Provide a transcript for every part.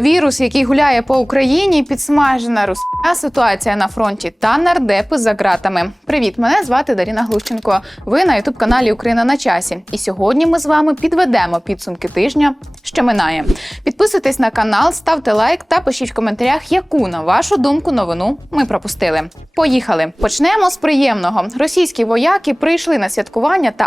Вірус, який гуляє по Україні, підсмажена русня ситуація на фронті та нардепи за ґратами. Привіт, мене звати Даріна Глущенко. Ви на ютуб каналі Україна на часі. І сьогодні ми з вами підведемо підсумки тижня, що минає. Підписуйтесь на канал, ставте лайк та пишіть в коментарях, яку на вашу думку новину ми пропустили. Поїхали. Почнемо з приємного. Російські вояки прийшли на святкування та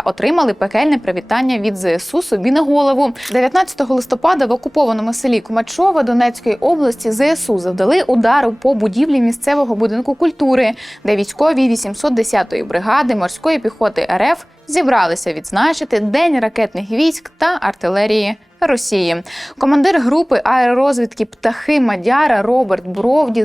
отримали пекельне привітання від ЗСУ собі на голову. 19 листопада в окупованому селі Кумачова Донецької області ЗСУ завдали удару по будівлі місцевого будинку культури, де військові 810-ї бригади морської піхоти РФ зібралися відзначити День ракетних військ та артилерії. Росії командир групи аеророзвідки птахи Мадяра Роберт Бровді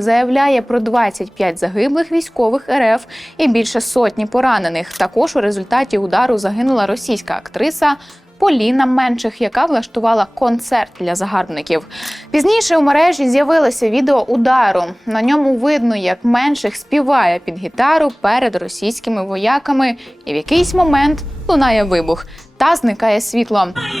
заявляє про 25 загиблих військових РФ і більше сотні поранених. Також у результаті удару загинула російська актриса. Поліна Менчих, яка влаштувала концерт для загарбників. Пізніше у мережі з'явилося відео удару. На ньому видно, як Менших співає під гітару перед російськими вояками, і в якийсь момент лунає вибух та зникає світло.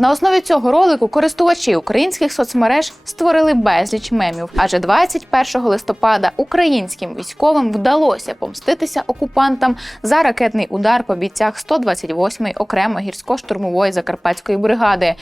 На основі цього ролику користувачі українських соцмереж створили безліч мемів. Адже 21 листопада українським військовим вдалося помститися окупантам за ракетний удар по бійцях 128-ї окремо гірсько-штурмової закарпатської бригади.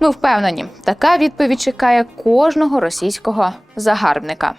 Ми впевнені, така відповідь чекає кожного російського загарбника.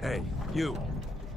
Hey, you.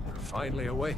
You're finally awake.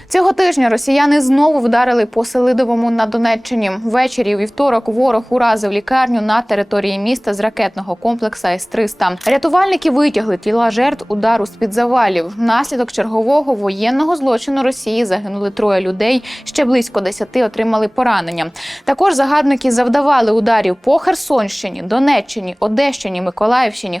Цього тижня росіяни знову вдарили по Селидовому на Донеччині. Ввечері у вівторок ворог уразив лікарню на території міста з ракетного комплексу С-300. Рятувальники витягли тіла жертв удару з під завалів. Внаслідок чергового воєнного злочину Росії загинули троє людей. Ще близько десяти отримали поранення. Також загарбники завдавали ударів по Херсонщині, Донеччині, Одещині, Миколаївщині,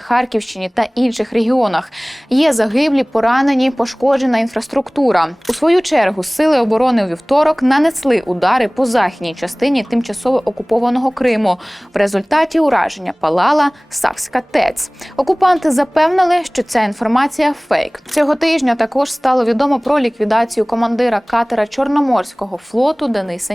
Харківщині та інших регіонах. Є загиблі, поранені, пошкоджена інфраструктура. У свою чергу сили оборони у вівторок нанесли удари по західній частині тимчасово окупованого Криму. В результаті ураження палала Сакська ТЕЦ. Окупанти запевнили, що ця інформація фейк. Цього тижня також стало відомо про ліквідацію командира катера Чорноморського флоту Дениса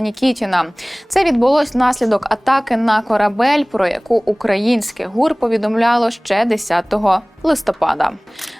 Нікітіна. Це відбулось внаслідок атаки на корабель, про яку українське ГУР повідомляло ще 10 листопада.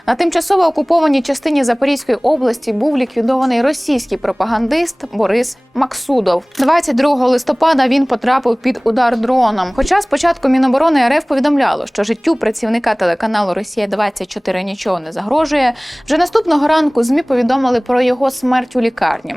На тимчасово окупованій частині Запорізької області був ліквідований російський пропагандист Борис Максудов. 22 листопада він потрапив під удар дроном. Хоча спочатку Міноборони РФ повідомляло, що життю працівника телеканалу Росія 24 нічого не загрожує. Вже наступного ранку змі повідомили про його смерть у лікарні.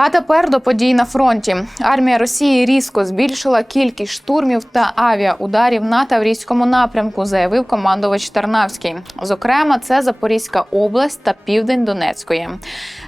А тепер до подій на фронті. Армія Росії різко збільшила кількість штурмів та авіаударів на Таврійському напрямку, заявив командувач Тарнавський. Зокрема, це Запорізька область та південь Донецької.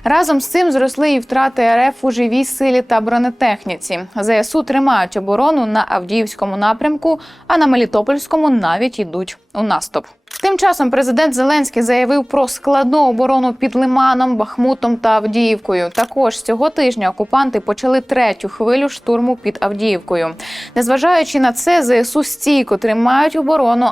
Разом з цим зросли і втрати РФ у живій силі та бронетехніці. ЗСУ тримають оборону на Авдіївському напрямку, а на Мелітопольському навіть йдуть у наступ. Тим часом президент Зеленський заявив про складну оборону під Лиманом, Бахмутом та Авдіївкою. Також цього тижня окупанти почали третю хвилю штурму під Авдіївкою. Незважаючи на це, ЗСУ стійко тримають оборону,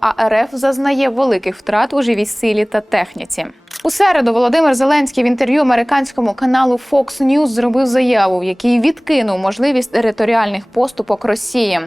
а РФ зазнає великих втрат у живій силі та техніці. У середу Володимир Зеленський в інтерв'ю американському каналу Fox News зробив заяву, в якій відкинув можливість територіальних поступок Росії.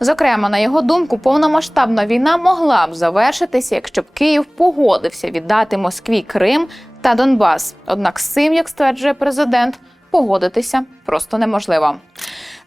Зокрема, на його думку, повномасштабна війна могла б завершитися, якщо б Київ погодився віддати Москві Крим та Донбас. Однак з цим, як стверджує президент, погодитися просто неможливо.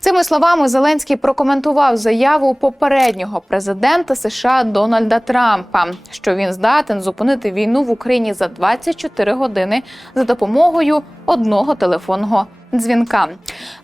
Цими словами Зеленський прокоментував заяву попереднього президента США Дональда Трампа, що він здатен зупинити війну в Україні за 24 години за допомогою одного телефонного дзвінка.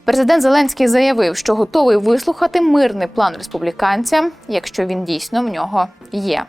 Президент Зеленський заявив, що готовий вислухати мирний план республіканця, якщо він дійсно в нього є.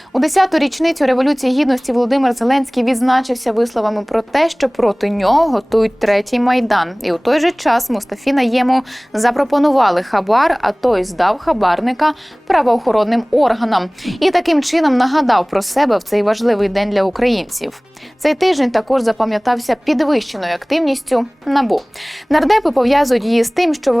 У 10-ту річницю революції гідності Володимир Зеленський відзначився висловами про те, що проти нього готують третій майдан. І у той же час Мустафі Наєму запропонували хабар, а той здав хабарника правоохоронним органам і таким чином нагадав про себе в цей важливий день для українців. Цей тиждень також запам'ятався підвищеною активністю набу. Нардепи пов'язують її з тим, що в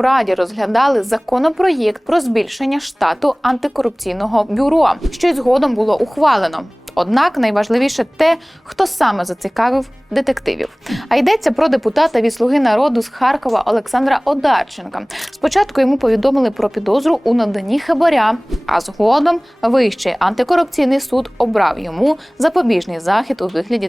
раді розглядали законопроєкт про збільшення штату антикорупційного бюро, що й згодом було ухвалено. Однак найважливіше те, хто саме зацікавив детективів. А йдеться про депутата від слуги народу з Харкова Олександра Одарченка. Спочатку йому повідомили про підозру у наданні хабаря, а згодом Вищий антикорупційний суд обрав йому запобіжний захід у вигляді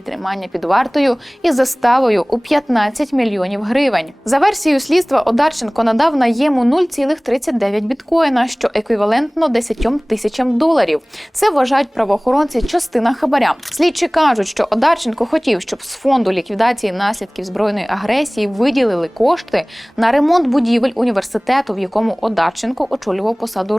тримання під вартою із заставою у 15 мільйонів гривень. За версією слідства Одарченко надав наєму 0,39 біткоїна, що еквівалентно 10 тисячам доларів. Це вважають правоохоронці частина хабаря. Слідчі кажуть, що Одарченко хотів, щоб з фонду ліквідації наслідків збройної агресії виділили кошти на ремонт будівель університету, в якому Одарченко очолював посаду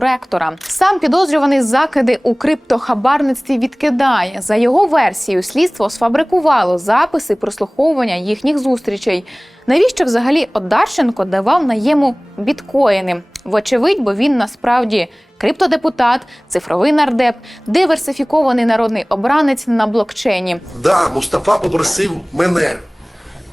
ректора. Сам підозрюваний закиди у криптохабарництві відкидає. За його версією, слідство сфабрикувало записи прослуховування їхніх зустрічей. Навіщо взагалі Одарченко давав наєму біткоїни? Вочевидь, бо він насправді криптодепутат, цифровий нардеп, диверсифікований народний обранець на блокчейні. Да, Мустафа попросив мене,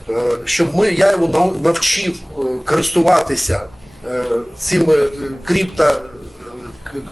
е, щоб ми, я його навчив е, користуватися е, цими е, крипто,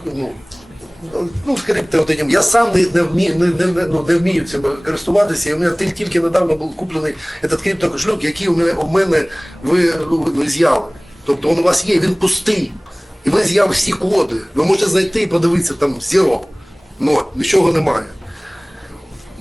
ну, ну, от. Я сам не, вмію, не, не, не, ну, не вмію цим користуватися. І у мене тільки, недавно був куплений этот криптокошельок, який у мене, у мене ви, ну, ви, ви з'яли. Тобто він у вас є, він пустий. І ви з'яли всі коди. Ви можете знайти і подивитися там зіро. Ну, нічого немає.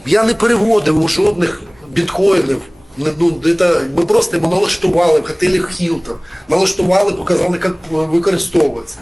Я не переводив жодних біткоїнів. Ну, це, ми просто його налаштували в готелі Хілтон. Налаштували, показали, як використовуватися.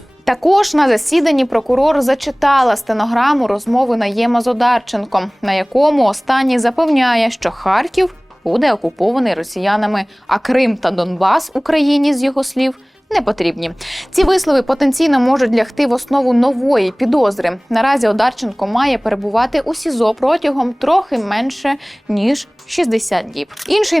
Також на засіданні прокурор зачитала стенограму розмови Наєма з Одарченком, на якому останній запевняє, що Харків буде окупований росіянами, а Крим та Донбас Україні з його слів. Не потрібні ці вислови потенційно можуть лягти в основу нової підозри. Наразі Одарченко має перебувати у СІЗО протягом трохи менше ніж 60 діб. Інший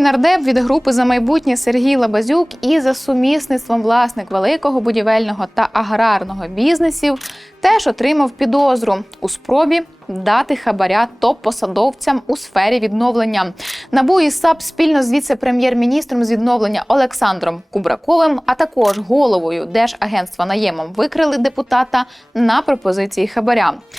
нардеп від групи за майбутнє Сергій Лабазюк і за сумісництвом власник великого будівельного та аграрного бізнесів теж отримав підозру у спробі дати хабаря топ-посадовцям у сфері відновлення. Набу і САП спільно з віце-прем'єр-міністром з відновлення Олександром Кубраковим, а також головою Держагентства наємом викрили депутата на пропозиції хабаря.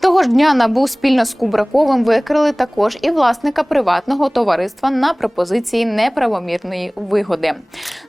Того ж дня набу спільно з Кубраковим викрили також і власника приватного товариства на пропозиції неправомірної вигоди,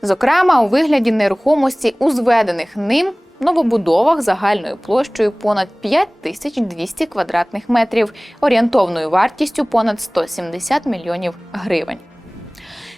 зокрема у вигляді нерухомості у зведених ним новобудовах загальною площею понад 5200 квадратних метрів, орієнтовною вартістю понад 170 мільйонів гривень.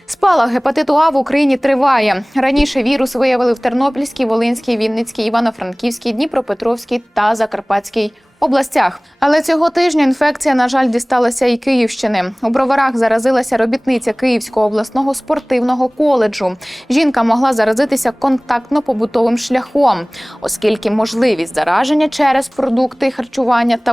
Спалах гепатиту А в Україні триває. Раніше вірус виявили в Тернопільській, Волинській, Вінницькій, Івано-Франківській, Дніпропетровській та Закарпатській областях. Але цього тижня інфекція, на жаль, дісталася і Київщини. У броварах заразилася робітниця Київського обласного спортивного коледжу. Жінка могла заразитися контактно-побутовим шляхом, оскільки можливість зараження через продукти харчування та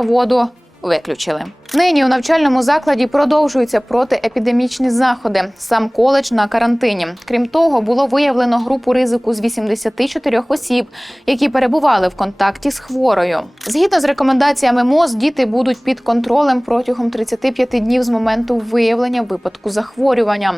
воду виключили. Нині у навчальному закладі продовжуються протиепідемічні заходи. Сам коледж на карантині. Крім того, було виявлено групу ризику з 84 осіб, які перебували в контакті з хворою. Згідно з рекомендаціями МОЗ, діти будуть під контролем протягом 35 днів з моменту виявлення випадку захворювання.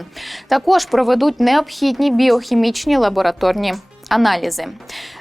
Також проведуть необхідні біохімічні лабораторні аналізи.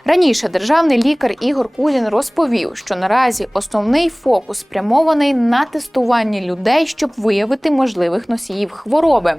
Раніше державний лікар Ігор Кулін розповів, що наразі основний фокус спрямований на тестування людей, щоб виявити можливих носіїв хвороби.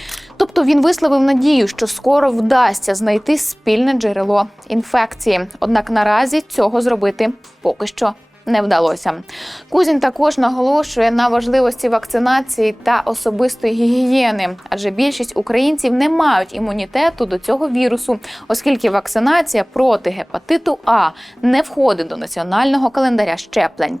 Тобто він висловив надію, що скоро вдасться знайти спільне джерело інфекції. Однак наразі цього зробити поки що не вдалося. Кузін також наголошує на важливості вакцинації та особистої гігієни, адже більшість українців не мають імунітету до цього вірусу, оскільки вакцинація проти гепатиту А не входить до національного календаря щеплень.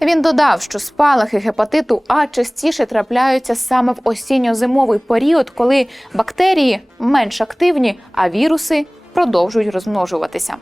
Він додав, що спалахи гепатиту А частіше трапляються саме в осінньо-зимовий період, коли бактерії менш активні, а віруси продовжують розмножуватися.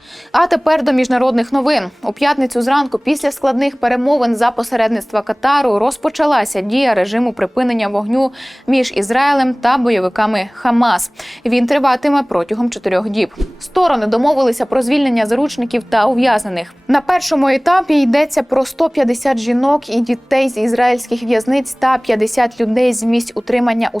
А тепер до міжнародних новин. У п'ятницю зранку, після складних перемовин за посередництва Катару, розпочалася дія режиму припинення вогню між Ізраїлем та бойовиками Хамас. Він триватиме протягом чотирьох діб. Сторони домовилися про звільнення заручників та ув'язнених. На першому етапі йдеться про 150 жінок і дітей з ізраїльських в'язниць та 50 людей з місць утримання у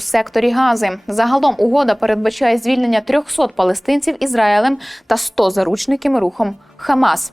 секторі Гази. Загалом угода передбачає звільнення 300 палестинців Ізраїлем та 100 заручниками рухом Хамас.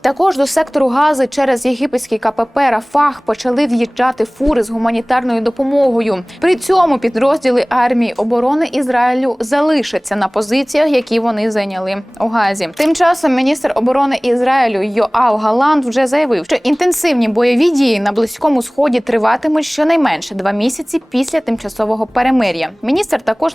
Також до сектору Гази через єгипетський КПП Рафах почали в'їжджати фури з гуманітарною допомогою. При цьому підрозділи армії оборони Ізраїлю залишаться на позиціях, які вони зайняли у Газі. Тим часом міністр оборони Ізраїлю Йоав Галанд вже заявив, що інтенсивні бойові дії на близькому сході триватимуть щонайменше два місяці після тимчасового перемир'я. Міністр також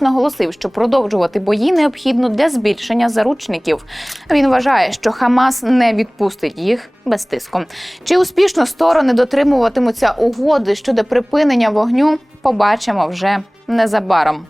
наголосив, що продовжувати бої необхідно для збільшення заручників. Він вважає, що Хамас не відпустить їх без тиску. Чи успішно сторони дотримуватимуться угоди щодо припинення вогню? Побачимо вже незабаром.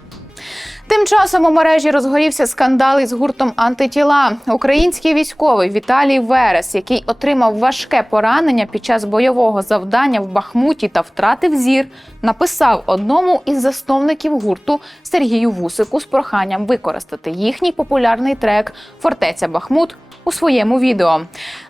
Тим часом у мережі розгорівся скандал із гуртом антитіла. Український військовий Віталій Верес, який отримав важке поранення під час бойового завдання в Бахмуті та втратив зір, написав одному із засновників гурту Сергію Вусику з проханням використати їхній популярний трек Фортеця Бахмут у своєму відео.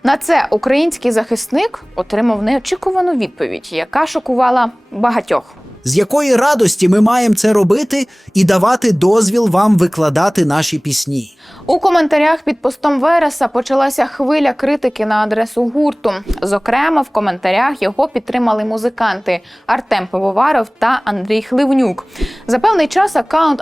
На це український захисник отримав неочікувану відповідь, яка шокувала багатьох. З якої радості ми маємо це робити і давати дозвіл вам викладати наші пісні? У коментарях під постом Вереса почалася хвиля критики на адресу гурту. Зокрема, в коментарях його підтримали музиканти Артем Пивоваров та Андрій Хливнюк. За певний час акаунт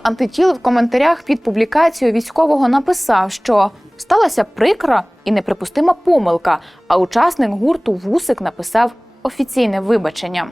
антитіл в коментарях під публікацією військового написав, що сталася прикра і неприпустима помилка. А учасник гурту Вусик написав офіційне вибачення.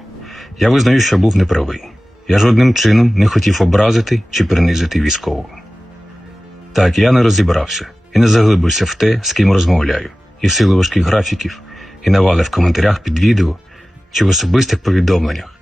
Я визнаю, що був неправий. Я жодним чином не хотів образити чи принизити військового. Так, я не розібрався і не заглибився в те, з ким розмовляю, і в силу важких графіків, і навали в коментарях під відео чи в особистих повідомленнях,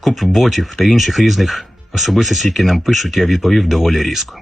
куп ботів та інших різних особистостей, які нам пишуть, я відповів доволі різко.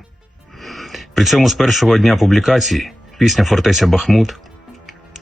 При цьому з першого дня публікації пісня Фортеця Бахмут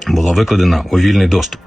була викладена у вільний доступ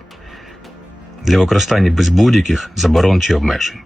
для використання без будь-яких заборон чи обмежень.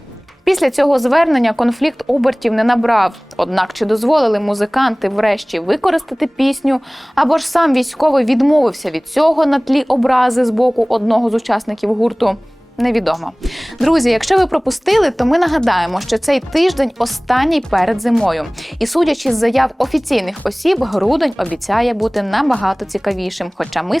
Після цього звернення конфлікт обертів не набрав. Однак чи дозволили музиканти врешті використати пісню, або ж сам військовий відмовився від цього на тлі образи з боку одного з учасників гурту. Невідомо. Друзі, якщо ви пропустили, то ми нагадаємо, що цей тиждень останній перед зимою. І судячи з заяв офіційних осіб, грудень обіцяє бути набагато цікавішим. Хоча ми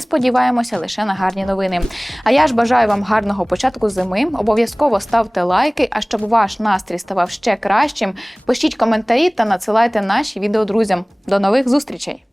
сподіваємося лише на гарні новини. А я ж бажаю вам гарного початку зими. Обов'язково ставте лайки. А щоб ваш настрій ставав ще кращим, пишіть коментарі та надсилайте наші відео друзям. До нових зустрічей!